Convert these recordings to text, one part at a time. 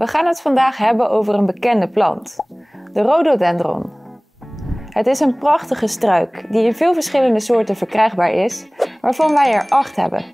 We gaan het vandaag hebben over een bekende plant, de rhododendron. Het is een prachtige struik die in veel verschillende soorten verkrijgbaar is, waarvan wij er acht hebben.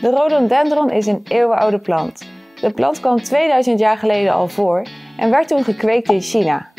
De rhododendron is een eeuwenoude plant. De plant kwam 2000 jaar geleden al voor en werd toen gekweekt in China.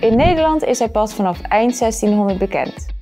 In Nederland is hij pas vanaf eind 1600 bekend.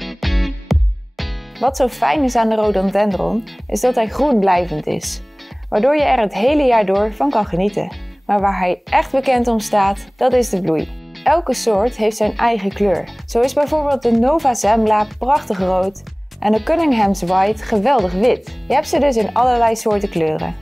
Wat zo fijn is aan de rhododendron is dat hij groen blijvend is, waardoor je er het hele jaar door van kan genieten. Maar waar hij echt bekend om staat, dat is de bloei. Elke soort heeft zijn eigen kleur. Zo is bijvoorbeeld de Nova Zembla prachtig rood en de Cunningham's White geweldig wit. Je hebt ze dus in allerlei soorten kleuren.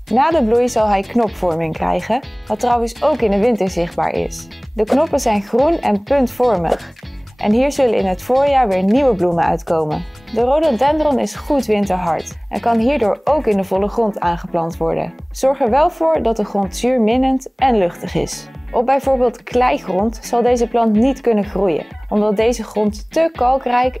Na de bloei zal hij knopvorming krijgen, wat trouwens ook in de winter zichtbaar is. De knoppen zijn groen en puntvormig. En hier zullen in het voorjaar weer nieuwe bloemen uitkomen. De rhododendron is goed winterhard en kan hierdoor ook in de volle grond aangeplant worden. Zorg er wel voor dat de grond zuurminnend en luchtig is. Op bijvoorbeeld kleigrond zal deze plant niet kunnen groeien, omdat deze grond te kalkrijk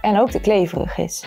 en ook te kleverig is.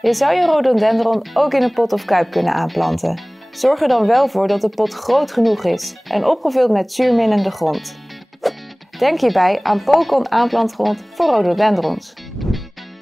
Je zou je rhododendron ook in een pot of kuip kunnen aanplanten. Zorg er dan wel voor dat de pot groot genoeg is en opgevuld met zuurminnende grond. Denk hierbij aan Pokon aanplantgrond voor rhododendrons.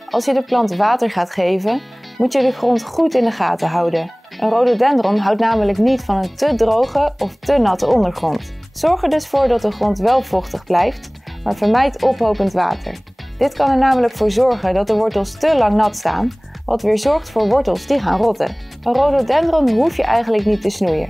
Als je de plant water gaat geven, moet je de grond goed in de gaten houden. Een rhododendron houdt namelijk niet van een te droge of te natte ondergrond. Zorg er dus voor dat de grond wel vochtig blijft, maar vermijd ophopend water. Dit kan er namelijk voor zorgen dat de wortels te lang nat staan, wat weer zorgt voor wortels die gaan rotten. Een rhododendron hoef je eigenlijk niet te snoeien,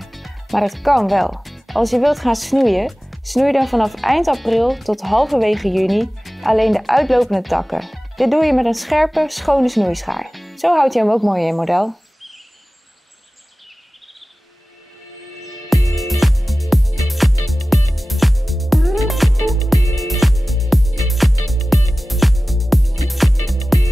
maar het kan wel. Als je wilt gaan snoeien, snoei dan vanaf eind april tot halverwege juni alleen de uitlopende takken. Dit doe je met een scherpe, schone snoeischaar. Zo houd je hem ook mooi in model.